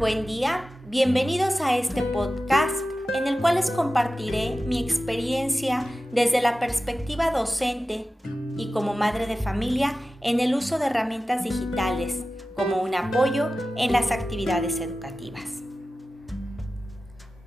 buen día. Bienvenidos a este podcast en el cual les compartiré mi experiencia desde la perspectiva docente y como madre de familia en el uso de herramientas digitales como un apoyo en las actividades educativas.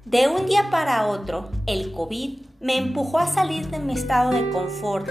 De un día para otro, el COVID me empujó a salir de mi estado de confort.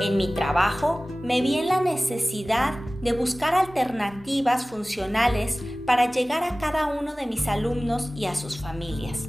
En mi trabajo me vi en la necesidad de buscar alternativas funcionales para llegar a cada uno de mis alumnos y a sus familias.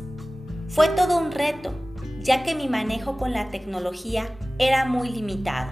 Fue todo un reto, ya que mi manejo con la tecnología era muy limitado.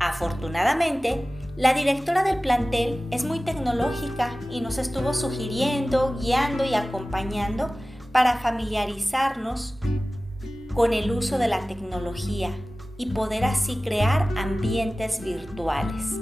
Afortunadamente, la directora del plantel es muy tecnológica y nos estuvo sugiriendo, guiando y acompañando para familiarizarnos con el uso de la tecnología y poder así crear ambientes virtuales.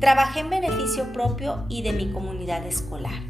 Trabajé en beneficio propio y de mi comunidad escolar.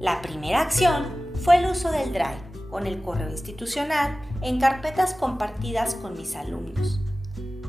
La primera acción fue el uso del Drive con el correo institucional en carpetas compartidas con mis alumnos,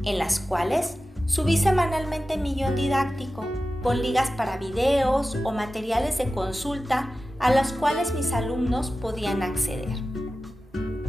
en las cuales subí semanalmente mi guion didáctico con ligas para videos o materiales de consulta a los cuales mis alumnos podían acceder.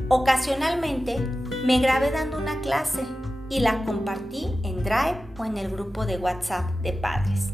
Ocasionalmente me grabé dando una clase y la compartí en Drive o en el grupo de WhatsApp de padres.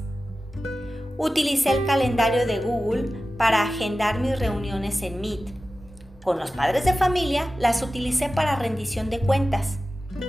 Utilicé el calendario de Google para agendar mis reuniones en Meet. Con los padres de familia las utilicé para rendición de cuentas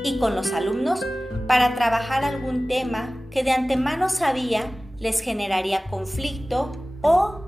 y con los alumnos para trabajar algún tema que de antemano sabía les generaría conflicto o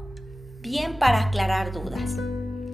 bien para aclarar dudas.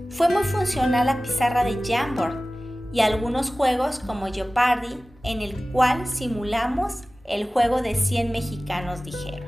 Fue muy funcional la pizarra de Jamboard y algunos juegos como Jeopardy, en el cual simulamos el juego de 100 mexicanos dijeron.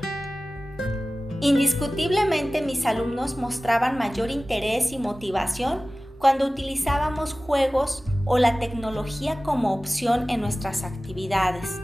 Indiscutiblemente mis alumnos mostraban mayor interés y motivación cuando utilizábamos juegos o la tecnología como opción en nuestras actividades.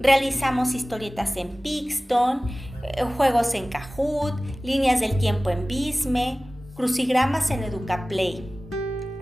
Realizamos historietas en Pixton, eh, juegos en Kahoot, líneas del tiempo en Bisme, crucigramas en EducaPlay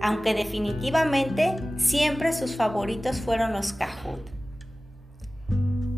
aunque definitivamente siempre sus favoritos fueron los Kahoot.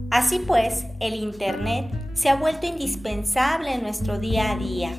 Así pues, el Internet se ha vuelto indispensable en nuestro día a día,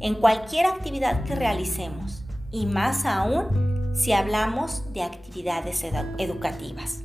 en cualquier actividad que realicemos, y más aún si hablamos de actividades educativas.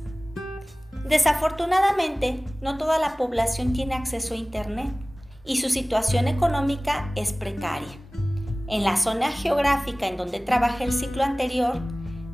Desafortunadamente, no toda la población tiene acceso a Internet y su situación económica es precaria. En la zona geográfica en donde trabajé el ciclo anterior,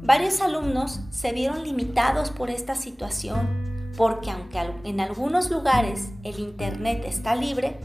varios alumnos se vieron limitados por esta situación, porque aunque en algunos lugares el Internet está libre,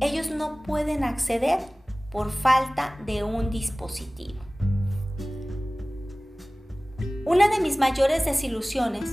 ellos no pueden acceder por falta de un dispositivo. Una de mis mayores desilusiones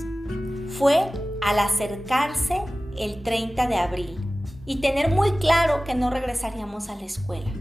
fue al acercarse el 30 de abril y tener muy claro que no regresaríamos a la escuela.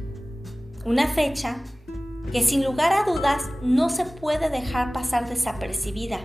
Una fecha que sin lugar a dudas no se puede dejar pasar desapercibida,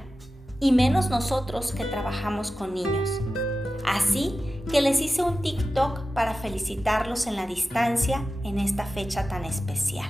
y menos nosotros que trabajamos con niños. Así que les hice un TikTok para felicitarlos en la distancia en esta fecha tan especial.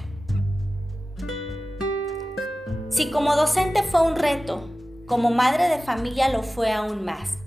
Si como docente fue un reto, como madre de familia lo fue aún más,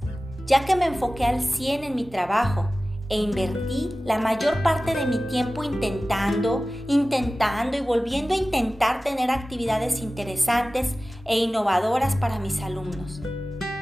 ya que me enfoqué al 100 en mi trabajo e invertí la mayor parte de mi tiempo intentando, intentando y volviendo a intentar tener actividades interesantes e innovadoras para mis alumnos.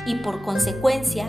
Y por consecuencia,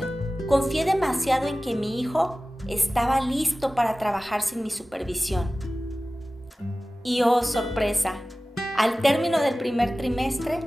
confié demasiado en que mi hijo estaba listo para trabajar sin mi supervisión. Y oh sorpresa, al término del primer trimestre,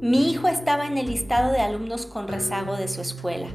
mi hijo estaba en el listado de alumnos con rezago de su escuela.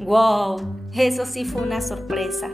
¡Wow! Eso sí fue una sorpresa.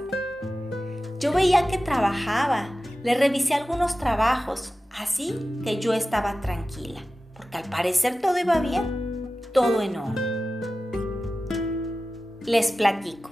Yo veía que trabajaba, le revisé algunos trabajos, así que yo estaba tranquila, porque al parecer todo iba bien, todo en orden. Les platico.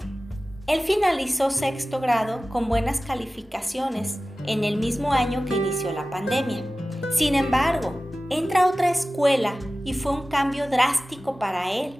Él finalizó sexto grado con buenas calificaciones en el mismo año que inició la pandemia. Sin embargo, entra a otra escuela y fue un cambio drástico para él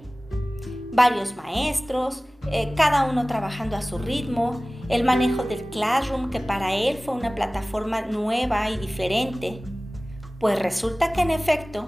varios maestros, eh, cada uno trabajando a su ritmo, el manejo del Classroom, que para él fue una plataforma nueva y diferente. Pues resulta que en efecto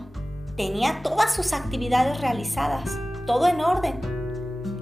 tenía todas sus actividades realizadas, todo en orden.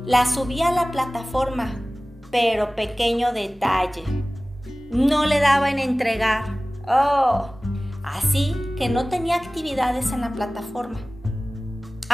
La subí a la plataforma, pero pequeño detalle. no le daba en entregar. Oh, así que no tenía actividades en la plataforma.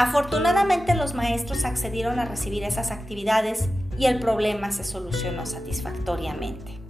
Afortunadamente los maestros accedieron a recibir esas actividades y el problema se solucionó satisfactoriamente.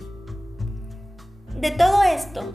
De todo esto,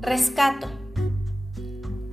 rescato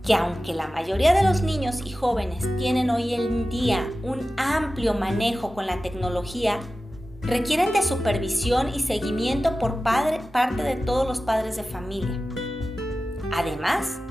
que aunque la mayoría de los niños y jóvenes tienen hoy en día un amplio manejo con la tecnología, requieren de supervisión y seguimiento por parte de todos los padres de familia. Además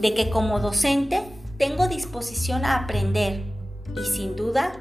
de que como docente tengo disposición a aprender y sin duda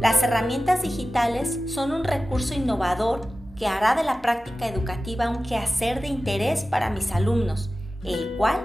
las herramientas digitales son un recurso innovador que hará de la práctica educativa un quehacer de interés para mis alumnos, el cual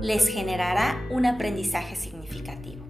les generará un aprendizaje significativo.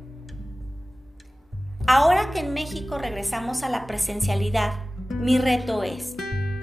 Ahora que en México regresamos a la presencialidad, mi reto es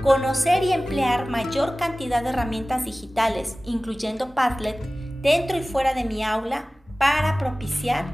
conocer y emplear mayor cantidad de herramientas digitales, incluyendo Padlet, dentro y fuera de mi aula para propiciar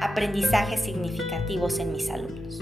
aprendizajes significativos en mis alumnos.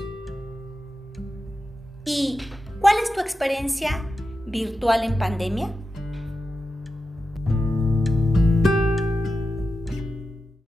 ¿Y cuál es tu experiencia virtual en pandemia?